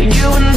You and